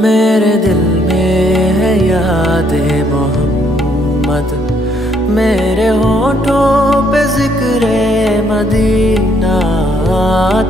میرے دل میں ہے یاد محمد۔ میرے ہونٹوں پہ ذکر مدینہ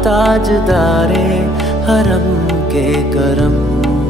تاج دارے حرم کے کرم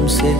سے۔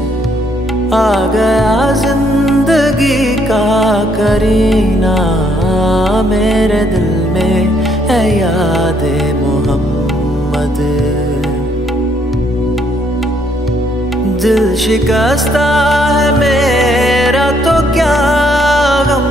آ گیا زندگی کا کرینہ، میرے دل میں ہے یاد محمد۔ دل شکستہ ہے میرا تو کیا غم؟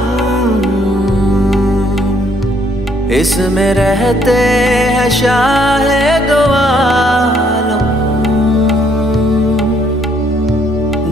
اس میں رہتے ہیں شاہ دو عالم۔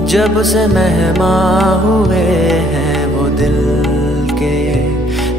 جب سے مہمان ہوئے ہیں وہ دل کے،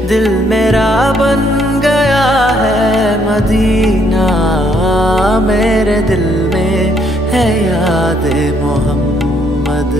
دل میرا بن گیا ہے مدینہ، میرے دل میں ہے یاد محمد۔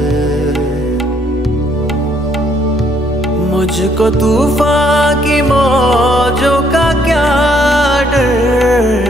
مجھ کو طوفان کی موجوں کا کیا ڈر۔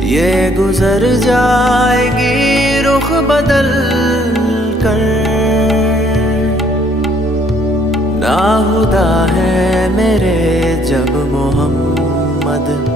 یہ گزر جائے گی رخ بدل کر۔ ناہدا ہے میرے جب محمد۔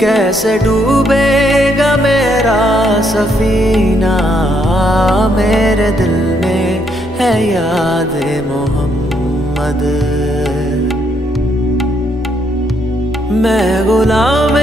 کیسے ڈوبے گا سفینہ، میرے دل میں ہے یاد محمد۔ میں غلام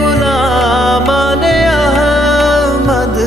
غلام احمد۔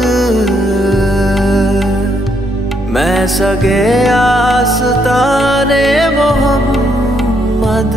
میں سگے آستان محمد۔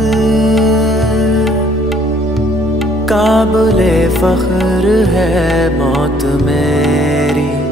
قابل فخر ہے موت میری۔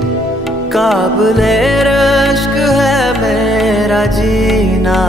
قابل رشک ہے میرا جینا۔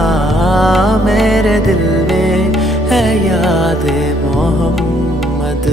میرے دل میں ہے یاد محمد۔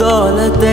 دولت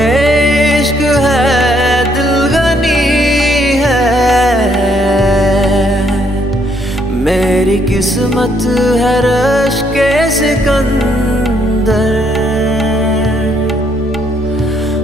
میری قسمت ہے رش کے سکندر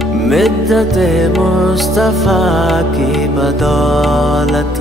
مدت مصطفیٰ کی بدولت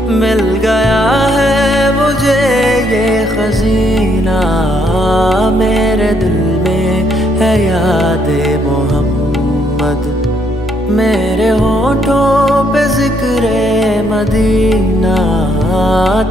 مل گیا ہے مجھے یہ خزینہ۔ میرے دل میں ہے یاد محمد۔ میرے ہونٹوں پہ ذکر مدینہ،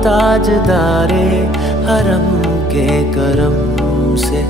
تاجدار حرم کے کرم سے۔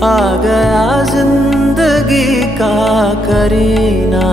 آ گیا زندگی کا کرینہ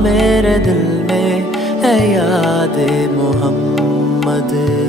میرے دل میں ہے یاد محمد۔